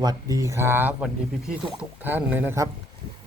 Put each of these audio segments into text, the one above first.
หวัดดีครับหวัดดีพี่พี่ทุกทุกท่านเลยนะครับ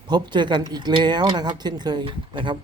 พบเจอกันอีกแล้วนะครับ เช่นเคยนะครับ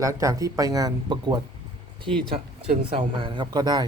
หลังจากที่ไปงานประกวดที่เชิงเซามานะครับ ก็ได้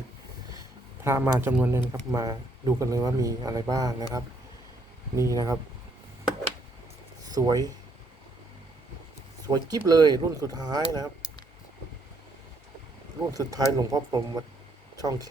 พระมาจำนวนหนึงครับ มาดูกันเลยว่ามีอะไรบ้างนะครับ นี่นะครับ สวย สวยกิ๊บเลยรุ่นสุดท้ายนะครับ รุ่นสุดท้ายหลวงพ่อพรหมวัดช่องแค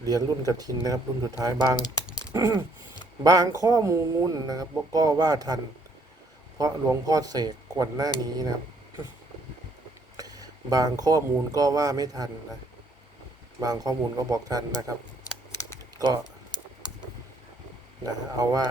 เหรียญรุ่นกระทินนะครับ รุ่นสุดท้ายบาง บางข้อมูลนะครับก็ว่าทัน เพราะหลวงพ่อเสกก่อนหน้านี้นะครับ บางข้อมูลก็ว่าไม่ทันนะ บางข้อมูลก็บอกทันนะครับ ก็นะเอาว่า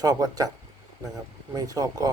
ชอบก็จัดนะครับ ไม่ชอบก็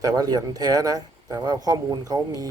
แต่ว่าเหรียญแท้นะ แต่ว่าข้อมูลเขามี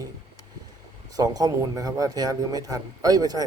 สองข้อมูลนะครับ ว่าแท้หรือไม่ทัน เอ้ยไม่ใช่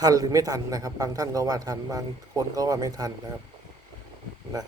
ทันหรือไม่ทันนะครับ บางท่านก็ว่าทัน บางคนก็ว่าไม่ทันนะครับนะ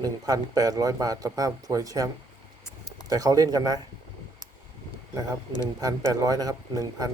หนึ่งพันแปดร้อยบาทสภาพถวยแชมป์แต่เขาเล่นกันนะนะครับหนึ่งพันแปดร้อยนะครับหนึ่งพัน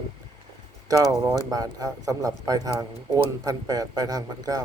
เก้าร้อยบาทสำหรับปลายทางโอนพันแปดปลายทางพันเก้า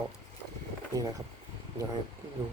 นี่นะครับเดี๋ยวให้ดู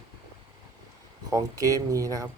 ของเกมมีนะครับ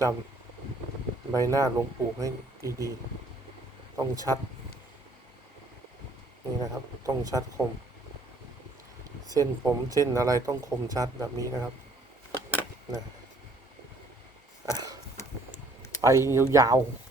จำใบหน้าหลวงปู่ให้ดีๆ ต้องชัด นี่นะครับ ต้องชัดคม เส้นผมเส้นอะไรต้องคมชัดแบบนี้นะครับนะไปยาวๆ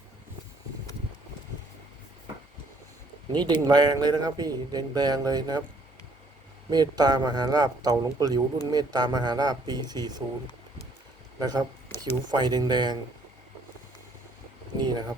นี่เด้งแรงเลยนะครับ พี่เด้งแรงเลยนะครับ เมตตามหาราบเต่าหลวงปลิวรุ่นเมตตามหาราบปี 40 นะครับ ผิวไฟแดงๆนี่นะครับ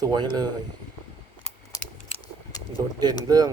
สวยๆเลย โดดเด่นเรื่อง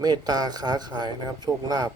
เมตตาค้าขายนะครับ โชคลาภ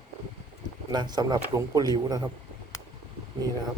นะสำหรับหลวงปู่หลิวนะครับ นี่นะครับ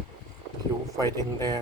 ผิวไฟแดง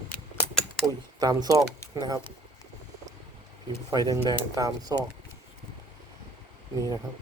ๆโอ้ยตามซอกนะครับ ผิวไฟแดงๆตามซอก นี่นะครับ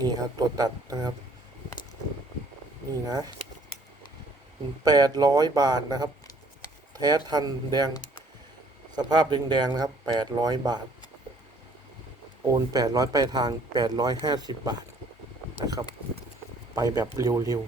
นี่ครับตัวตัดนะครับ นี่นะ แปดร้อยบาทนะครับ แท้ทันแดง สภาพแดงๆนะครับแปดร้อยบาท โอนแปดร้อยไปทางแปดร้อยห้าสิบบาทนะครับ ไปแบบเร็ว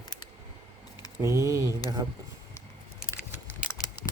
ๆ นี่นะครับ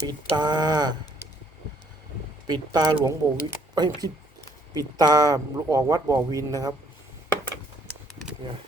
ปิดตา ปิดตาหลวงโบวิไอ้ยปิดปิดตาออกวัดบ่อวินนะครับเนี่ย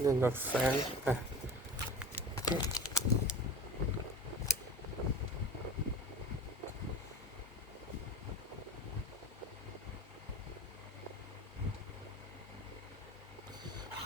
เรื่องกับแสงอะ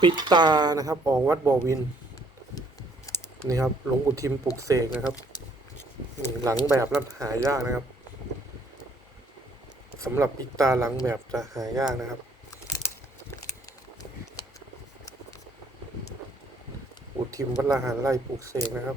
ปิดตานะครับออกวัดบ่อวินนี่ครับหลวงปู่ทิมปลุกเสกนะครับนี่หลังแบบนั้นหายากนะครับสำหรับปิดตาหลังแบบจะหายากนะครับ อุทิมวัดละหารไล่ปลูกเสกนะครับ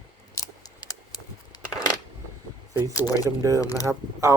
สวยๆเดิมๆนะครับ เอา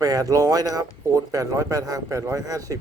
แปดร้อยนะครับ โอนแปดร้อยไปทางแปดร้อยห้าสิบ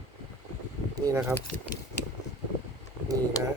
นี่นะครับ นี่นะ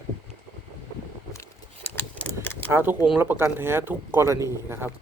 พ ระทุกองค์รับประกันแท้ทุกกรณีนะครับ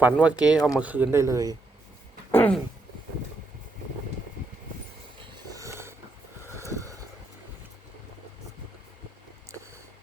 ฝันว่าเก๊เอามาคืนได้เลย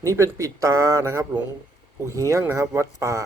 นี่เป็นปิดตานะครับ หลวงปู่เฮียงนะครับ วัดป่า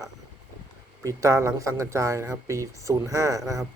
ปิดตาหลังสังกระจายนะครับ ปีศูนย์ห้านะครับ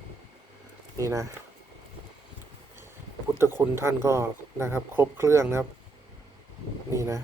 นี่นะ พุทธคุณท่านก็นะครับ ครบเครื่องนะครับ นี่นะ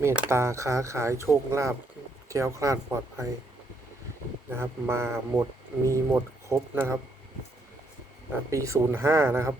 เมตตาค้าขายโชคลาภแคล้วคลาดปลอดภัยนะครับ มาหมดมีหมดครบนะครับปีศูนย์ห้านะครับ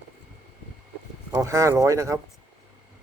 เอาห้าร้อยนะครับ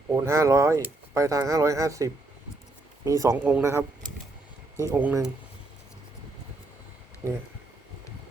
โอนห้าร้อยไปทางห้าร้อยห้าสิบมีสององค์นะครับ นี่องค์หนึ่งเนี่ย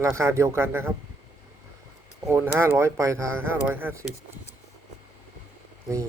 ราคาเดียวกันนะครับ โอนห้าร้อยไปทางห้าร้อยห้าสิบนี่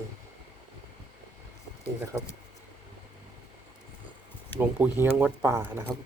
นี่นะครับ หลวงปู่เฮียงวัดป่านะครับ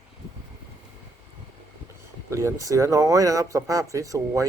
เหรียญเสือน้อยนะครับ สภาพสวย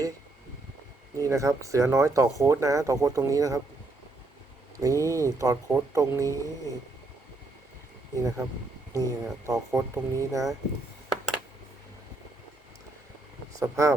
ๆนี่นะครับ เสือน้อยต่อโค้ดนะ ต่อโค้ดตรงนี้นะครับ นี่ต่อโค้ดตรงนี้ นี่นะครับ นี่นะต่อโค้ดตรงนี้นะ สภาพ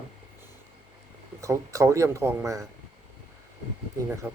เขาเขาเลี่ยมทองมา นี่นะครับ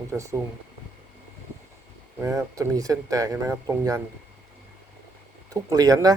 ผมจะซูมนะครับจะมีเส้นแตกเห็นไหมครับ ตรงยัน ทุกเหรียญนะ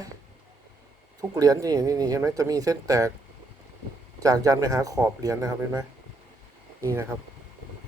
ทุกเหรียญนี่นี่นี่เห็นไหมจะมีเส้นแตก จากยันไปหาขอบเหรียญนะครับเห็นไหมนี่นะครับ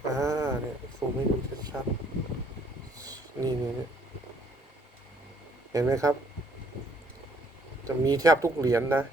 อ่าเนี่ยซูมให้ดูชัดๆนี่นี่นี่เห็นไหมครับ จะมีแทบทุกเหรียญนะ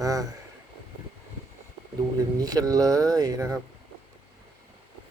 อ่า ดูอย่างนี้กันเลยนะครับ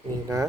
นี่นะ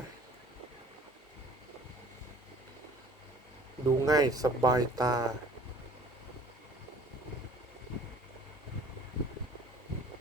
ดูง่ายสบายตา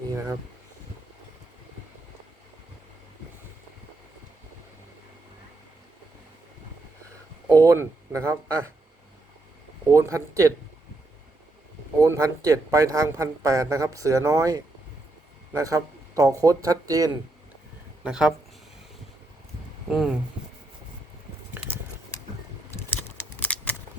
นี่นะครับโอนนะครับ อะ โอนพันเจ็ด โอนพันเจ็ดไปทางพันแปดนะครับ เสือน้อยนะครับ ต่อโค้ดชัดเจนนะครับ อืม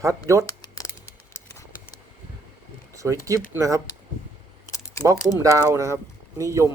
พัดยศ สวยกิฟนะครับ บล็อกอุ้มดาวนะครับ นิยม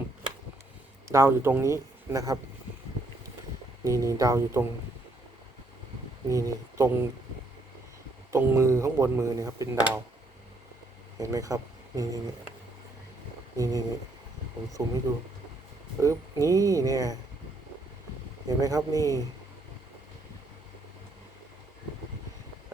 ดาวอยู่ตรงนี้นะครับ นี่นี่ดาวอยู่ตรง นี่นี่ตรง ตรงมือข้างบนมือนี่ครับ เป็นดาว เห็นไหมครับ นี่นี่นี่นี่ผมซูมให้ดูปึ๊บนี่เนี่ยเห็นไหมครับนี่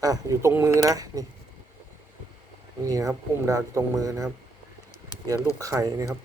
อะอยู่ตรงมือนะนี่นี่ครับพุ่มดาวอยู่ตรงมือนะครับเหรียญลูกไข่นะครับ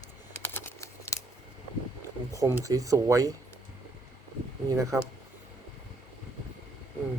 คมสีสวยนี่นะครับอืม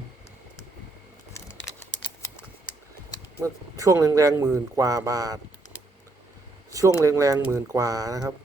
เมื่อช่วงแรงๆหมื่นกว่าบาท ช่วงแรงๆหมื่นกว่านะครับ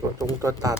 ตัวตรงตัวตัด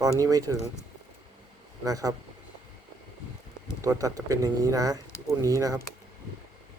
ตอนนี้ไม่ถึงนะครับ ตัวตัดจะเป็นอย่างนี้นะรุ่นนี้นะครับ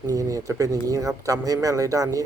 นี่เนี่ยจะเป็นอย่างนี้นะครับจำให้แม่นเลยด้านนี้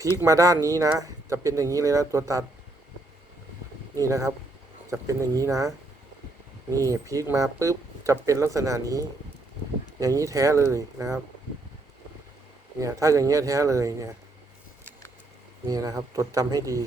พลิกมาด้านนี้นะ จะเป็นอย่างนี้เลยนะตัวตัด นี่นะครับ จะเป็นอย่างนี้นะ นี่พลิกมาปุ๊บจะเป็นลักษณะนี้ อย่างนี้แท้เลยนะครับ เนี่ยถ้าอย่างเงี้ยแท้เลยเนี่ยนี่นะครับจจำให้ดี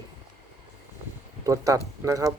ตัวตัดนะครับ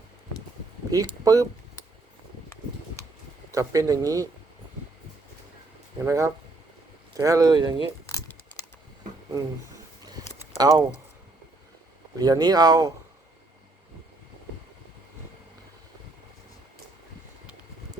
พลิกปุ๊บจะเป็นอย่างนี้ เห็นไหมครับ แท้เลยอย่างนี้ อืม เอาเหรียญนี้เอา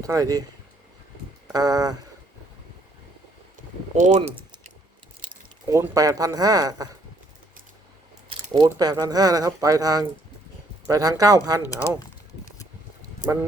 เท่าไหร่ดี อ่า โอน โอนแปดพันห้าโอนแปดพันห้านะครับ ไปทาง ไปทางเก้าพันเอามัน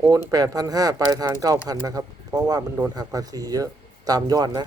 โอนแปดพันห้าไปทางเก้าพันนะครับ เพราะว่ามันโดนหักภาษีเยอะตามยอดนะ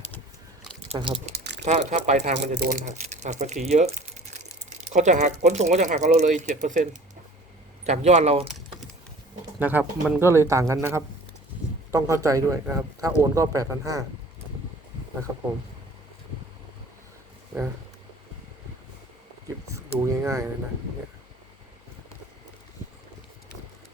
นะครับ ถ้าถ้าไปทางมันจะโดนหักหักภาษีเยอะเขาจะหักขนส่งก็จะหักเราเลยเจ็ดเปอร์เซ็นจากยอดเรานะครับ มันก็เลยต่างกันนะครับ ต้องเข้าใจด้วยนะครับ ถ้าโอนก็แปดพันห้านะครับผม นะกิบดูง่ายๆเลยนะเนี่ย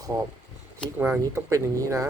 ขอบพลิกมาอย่างนี้ต้องเป็นอย่างนี้นะ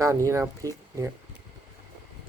ด้านนี้นะพลิกเนี่ย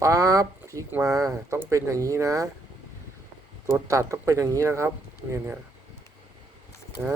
ปั๊บพลิกมาต้องเป็นอย่างนี้นะ ตัวตัดต้องเป็นอย่างนี้นะครับ เนี่ยเนี่ยนะ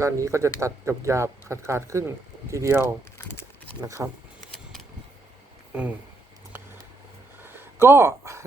ด้านนี้ก็จะตัดหยาบๆขาดขาดๆขึ้นทีเดียวนะครับ อืม ก็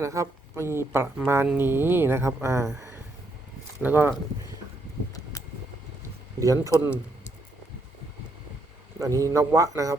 นะครับมีประมาณนี้นะครับอ่าแล้วก็เหรียญชน อันนี้นวะนะครับ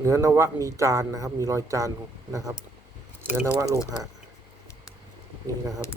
เนื้อนวะมีจานนะครับ มีรอยจานนะครับเนื้อนวะโลหะนี่นะครับ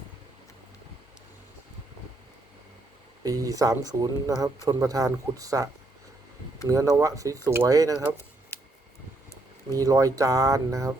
ปีสามศูนย์นะครับ ชนประธานขุดสะ เนื้อนวะสวยๆนะครับ มีรอยจานนะครับ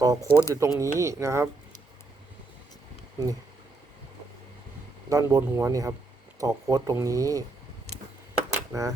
ต่อโค้ดอยู่ตรงนี้นะครับ นี่ ด้านบนหัวนี่ครับ ต่อโค้ดตรงนี้ นะ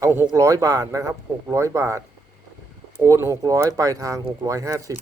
เอาหกร้อยบาทนะครับหกร้อยบาท โอนหกร้อยไปทางหกร้อยห้าสิบ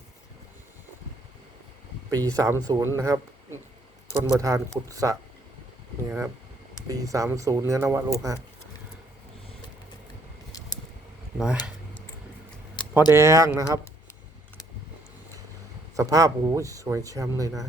ปีสามศูนย์นะครับชนประธานขุดสะนี่ครับ ปีสามศูนย์เนื้อนวโลหะ นะพอแดงนะครับ สภาพโอ้สวยแชมป์เลยนะ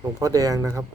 หลวงพ่อแดงนะครับ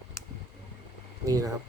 นี่นะครับ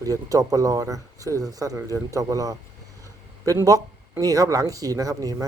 เหรียญจอปลอนะชื่อสั้นๆเหรียญจอปลอเป็นบล็อกนี่ครับหลังขีดนะครับ นี่เห็นไหม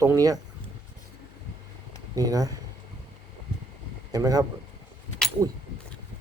ตรงเนี้ยนี่นะ เห็นไหมครับ อุ้ย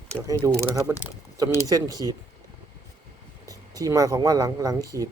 เดี๋ยวให้ดูนะครับ มันจะมีเส้นขีด ที่มาของว่าหลังหลังขีด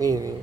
นี่นี่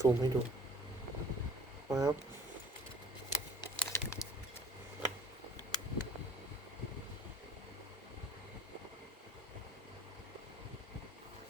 ซูมให้ดูครับ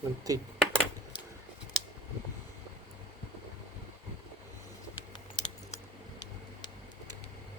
มันติด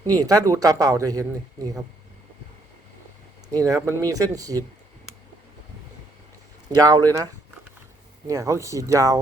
นี่ถ้าดูตาเปล่าจะเห็นนี่นี่ครับ นี่นะครับ มันมีเส้นขีด ยาวเลยนะ เนี่ยเขาขีดยาว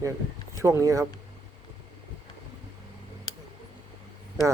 เนี่ยช่วงนี้ครับอ่า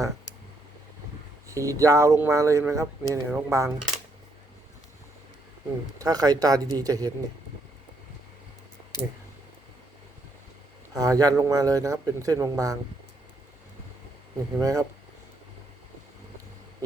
ขีดยาวลงมาเลยเห็นไหมครับเนี่ยเนี่ยบางถ้าใครตาดีๆจะเห็นเนี่ยเนี่ยผ่ายันลงมาเลยนะครับ เป็นเส้นบางๆ เห็นไหมครับ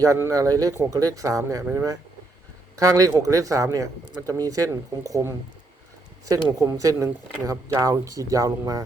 ยันอะไรเลขหกกับเลขสามเนี่ยเห็นไหมข้างเลขหกกับเลขสามเนี่ย มันจะมีเส้นคมๆเส้นคมๆเส้นหนึ่งนะครับ ยาวขีดยาวลงมา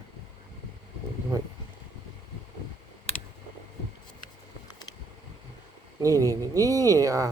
นี่นี่นี่นี่อ่า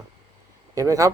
เห็นไหมครับ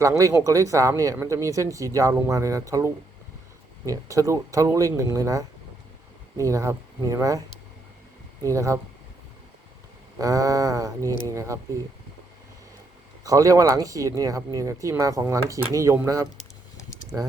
หลังเลขหกกับเลขสามเนี่ย มันจะมีเส้นขีดยาวลงมาเลยนะทะลุ เนี่ยทะลุทะลุเลขหนึ่งเลยนะ นี่นะครับ เห็นไหม นี่นะครับ อ่า นี่นี่นะครับพี่เขาเรียกว่าหลังขีดเนี่ยครับนี่นะที่มาของหลังขีดนิยมนะครับ นะ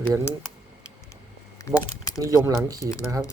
เหรียญบล็อกนิยมหลังขีดนะครับ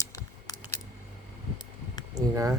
นี่นะ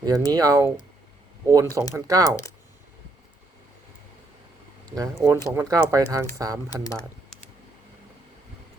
เหรียญนี้เอาโอนสองพันเก้านะ โอนสองพันเก้าไปทางสามพันบาท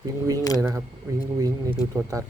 วิ่งวิ่งเลยนะครับ วิ่งวิ่งนี่ดูตัวตัด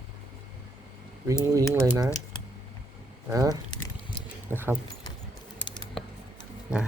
วิ่งวิ่งเลยนะนะนะครับนะ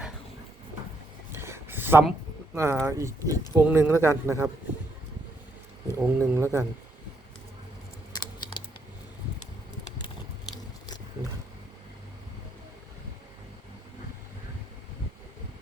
ซ้ำอ่าอีกอีกองหนึ่งแล้วกันนะครับ อีกองหนึ่งแล้วกัน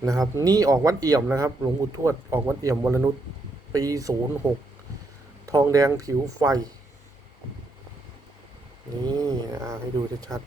นะครับ นี่ออกวัดเอี่ยมนะครับ หลวงปู่ทวดออกวัดเอี่ยมวรนุชปีศูนย์หก ทองแดงผิวไฟ นี่ให้ดูชัด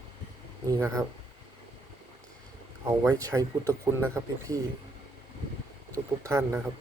ๆนี่นะครับ เอาไว้ใช้พุทธคุณนะครับพี่พี่ทุกทุกๆท่านนะครับ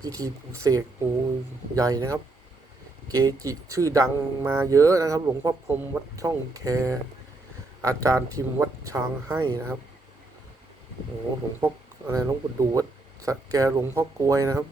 พิธีปลุกเสกปูใหญ่นะครับ เกจิชื่อดังมาเยอะนะครับ หลวงพ่อพรมวัดช่องแค อาจารย์ทิมวัดช้างให้นะครับโอ้โหหลวงพ่ออะไรหลวงปู่ดูวัดสแกหลวงพ่อกลวยนะครับ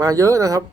มาเยอะนะครับ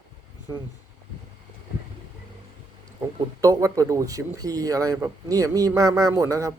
ของปู่โต๊ะวัดประดูชิมพีอะไรแบบนี่มีมามาหมดนะครับ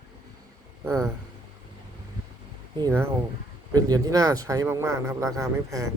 อ่า นี่นะโอ้เป็นเหรียญที่น่าใช้มาก ๆ นะครับ ราคาไม่แพง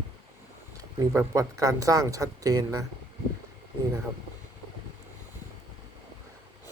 มีประวัติการสร้างชัดเจนนะ นี่นะครับ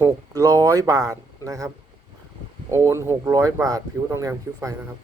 หกร้อยบาทนะครับ โอนหกร้อยบาท ผิวทองแดงผิวไฟนะครับ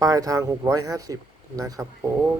ปลายทางหกร้อยห้าสิบนะครับ ผม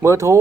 เบอร์โทร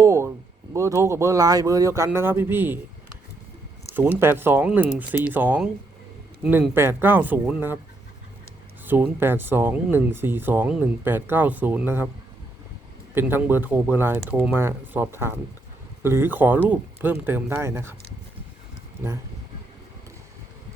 เบอร์โทรกับเบอร์ไลน์เบอร์เดียวกันนะครับ พี่ๆศูนย์แปดสองหนึ่งสี่สองหนึ่งแปดเก้าศูนย์นะครับศูนย์แปดสองหนึ่งสี่สองหนึ่งแปดเก้าศูนย์นะครับ เป็นทั้งเบอร์โทรเบอร์ไลน์โทรมาสอบถาม หรือขอรูปเพิ่มเติมได้นะครับ นะ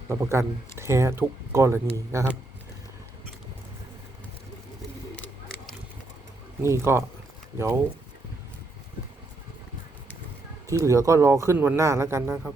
รับประกันแท้ทุกกรณีนะครับ นี่ก็เดี๋ยว ที่เหลือก็รอขึ้นวันหน้าแล้วกันนะครับ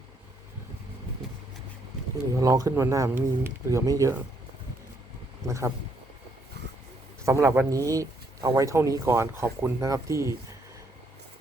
ที่เหลือรอขึ้นวันหน้ามันมีเหลือไม่เยอะนะครับสำหรับวันนี้เอาไว้เท่านี้ก่อนขอบคุณนะครับที่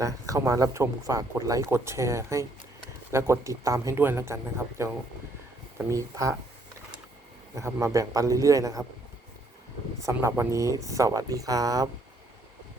นะเข้ามารับชมฝากกดไลค์กดแชร์ให้ และกดติดตามให้ด้วยแล้วกันนะครับเดี๋ยวจะมีพระนะครับ มาแบ่งปันเรื่อยๆนะครับสำหรับวันนี้สวัสดีครับ